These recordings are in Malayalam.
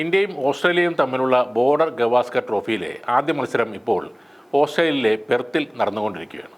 ഇന്ത്യയും ഓസ്ട്രേലിയയും തമ്മിലുള്ള ബോർഡർ ഗവാസ്കർ ട്രോഫിയിലെ ആദ്യ മത്സരം ഇപ്പോൾ ഓസ്ട്രേലിയയിലെ പെർത്തിൽ നടന്നുകൊണ്ടിരിക്കുകയാണ്.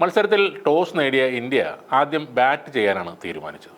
മത്സരത്തിൽ ടോസ് നേടിയ ഇന്ത്യ ആദ്യം ബാറ്റ് ചെയ്യാനാണ് തീരുമാനിച്ചത്.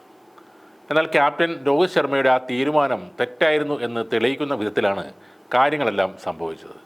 എന്നാൽ ക്യാപ്റ്റൻ രോഹിത് ശർമ്മയുടെ ആ തീരുമാനം തെറ്റായിരുന്നു എന്ന് തെളിയിക്കുന്ന വിധത്തിലാണ് കാര്യങ്ങളെല്ലാം സംഭവിച്ചത്.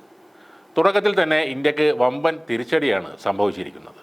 തുടക്കത്തിൽ തന്നെ ഇന്ത്യയ്ക്ക് വമ്പൻ തിരിച്ചടിയാണ് സംഭവിച്ചിരിക്കുന്നത്.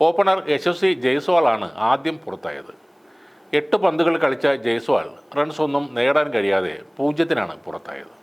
ഓപ്പണർ യശസ്വി ജയ്സ്വാളാണ് ആദ്യം പുറത്തായത്. എട്ട് പന്തുകൾ കളിച്ച ജയ്സ്വാൾ റൺസ് ഒന്നും നേടാൻ കഴിയാതെ പൂജ്യത്തിനാണ് പുറത്തായത്.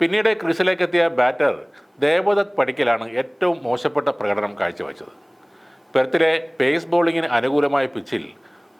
പിന്നീട് ക്രീസിലേക്കെത്തിയ ബാറ്റർ ദേവദത്ത് പടിക്കലാണ് ഏറ്റവും മോശപ്പെട്ട പ്രകടനം കാഴ്ചവെച്ചത്. പെർത്തിലെ പേസ് ബോളിങ്ങിന് അനുകൂലമായ പിച്ചിൽ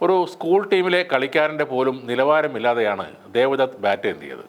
ഒരു സ്കൂൾ ടീമിലെ കളിക്കാരന്റെ പോലും നിലവാരമില്ലാതെയാണ് ദേവദത്ത് ബാറ്റ് എന്തിയത്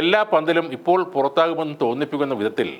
എല്ലാ പന്തിലും ഇപ്പോൾ പുറത്താകുമെന്ന് തോന്നിപ്പിക്കുന്ന വിധത്തിൽ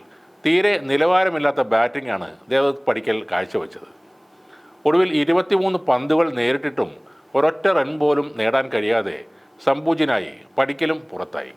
തീരെ നിലവാരമില്ലാത്ത ബാറ്റിംഗാണ് ദേവദത്ത് പടിക്കൽ കാഴ്ചവെച്ചത്. ഒടുവിൽ ഇരുപത്തിമൂന്ന് പന്തുകൾ നേരിട്ടിട്ടും ഒരൊറ്റ റൺ പോലും നേടാൻ കഴിയാതെ സംപൂജിനായി പഠിക്കലും പുറത്തായി.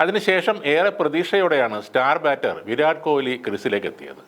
അതിനുശേഷം ഏറെ പ്രതീക്ഷയോടെയാണ് സ്റ്റാർ ബാറ്റർ വിരാട് കോഹ്ലി ക്രിസിലേക്ക് എത്തിയത്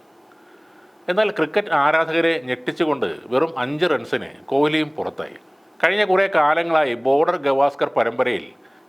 എന്നാൽ ക്രിക്കറ്റ് ആരാധകരെ ഞെട്ടിച്ചുകൊണ്ട് വെറും അഞ്ച് റൺസിന് കോഹ്ലിയും പുറത്തായി. കഴിഞ്ഞ കുറേ കാലങ്ങളായി ബോർഡർ ഗവാസ്കർ പരമ്പരയിൽ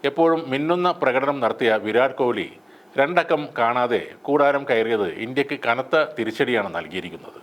എപ്പോഴും മിന്നുന്ന പ്രകടനം നടത്തിയ വിരാട് കോഹ്ലി രണ്ടക്കം കാണാതെ കൂടാരം കയറിയത് ഇന്ത്യയ്ക്ക് കനത്ത തിരിച്ചടിയാണ് നൽകിയിരിക്കുന്നത്.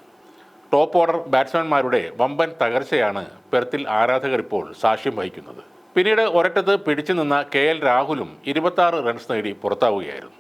ടോപ്പ് ഓർഡർ ബാറ്റ്സ്മാൻമാരുടെ വമ്പൻ തകർച്ചയാണ് പെർത്തിൽ ആരാധകർ ഇപ്പോൾ സാക്ഷ്യം വഹിക്കുന്നത്. പിന്നീട് ഒരറ്റത്ത് പിടിച്ചു നിന്ന കെ എൽ രാഹുലും ഇരുപത്താറ് റൺസ് നേടി പുറത്താവുകയായിരുന്നു.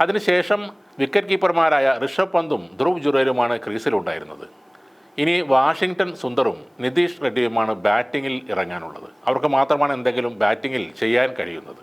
അതിനുശേഷം വിക്കറ്റ് കീപ്പർമാരായ ഋഷഭ് പന്തും ധ്രുവ് ജുറേലുമാണ് ക്രീസിലുണ്ടായിരുന്നത്. ഇനി വാഷിങ്ടൺ സുന്ദറും നിതീഷ് റെഡ്ഡിയുമാണ് ബാറ്റിങ്ങിൽ ഇറങ്ങാനുള്ളത്. അവർക്ക് മാത്രമാണ് എന്തെങ്കിലും ബാറ്റിങ്ങിൽ ചെയ്യാൻ കഴിയുന്നത്.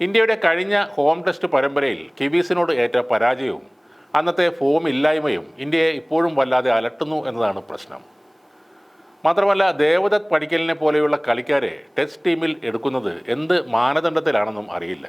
ഇന്ത്യയുടെ കഴിഞ്ഞ ഹോം ടെസ്റ്റ് പരമ്പരയിൽ കിവീസിനോട് ഏറ്റ പരാജയവും അന്നത്തെ ഫോം ഇല്ലായ്മയും ഇന്ത്യയെ ഇപ്പോഴും വല്ലാതെ അലട്ടുന്നു എന്നതാണ് പ്രശ്നം. മാത്രമല്ല ദേവദത്ത് പടിക്കലിനെ പോലെയുള്ള കളിക്കാരെ ടെസ്റ്റ് ടീമിൽ എടുക്കുന്നത് എന്ത് മാനദണ്ഡത്തിലാണെന്നും അറിയില്ല.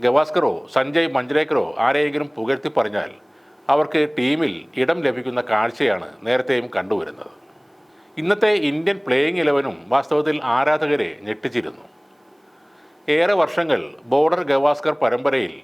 ഗവാസ്കറോ സഞ്ജയ് മഞ്ജരേക്കറോ ആരെയെങ്കിലും പുകഴ്ത്തി പറഞ്ഞാൽ അവർക്ക് ടീമിൽ ഇടം ലഭിക്കുന്ന കാഴ്ചയാണ് നേരത്തെയും കണ്ടുവരുന്നത്. ഇന്നത്തെ ഇന്ത്യൻ പ്ലേയിങ് ഇലവനും വാസ്തവത്തിൽ ആരാധകരെ ഞെട്ടിച്ചിരുന്നു. ഏറെ വർഷങ്ങൾ ബോർഡർ ഗവാസ്കർ പരമ്പരയിൽ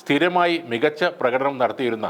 സ്ഥിരമായി മികച്ച പ്രകടനം നടത്തിയിരുന്ന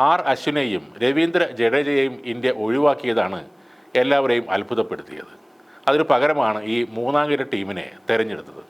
ആർ അശ്വിനെയും രവീന്ദ്ര ജഡേജയെയും ഇന്ത്യ ഒഴിവാക്കിയതാണ് എല്ലാവരെയും അത്ഭുതപ്പെടുത്തിയത്. അതിനു പകരമാണ് ഈ മൂന്നാംകിര ടീമിനെ തെരഞ്ഞെടുത്തത്.